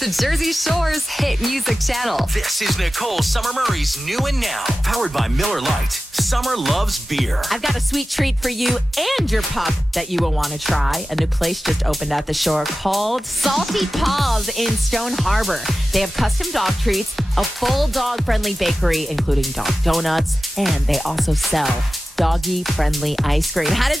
It's the Jersey Shore's hit music channel. This is Nicole Summer Murray's New and Now, powered by Miller Lite. Summer loves beer. I've got a sweet treat for you and your pup that you will want to try. A new place just opened at the shore called Salty Paws in Stone Harbor. They have custom dog treats, a full dog friendly bakery, including dog donuts, and they also sell doggy friendly ice cream. How does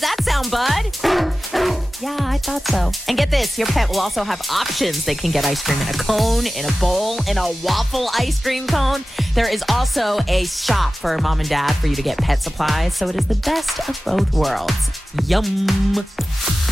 that sound, bud? Yeah, I thought so. And get this your pet will also have options. They can get ice cream in a cone, in a bowl, in a waffle ice cream cone. There is also a shop for mom and dad for you to get pet supplies. So it is the best of both worlds. Yum.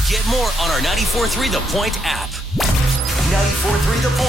Get more on our 94.3 The Point app. 94.3 The Point.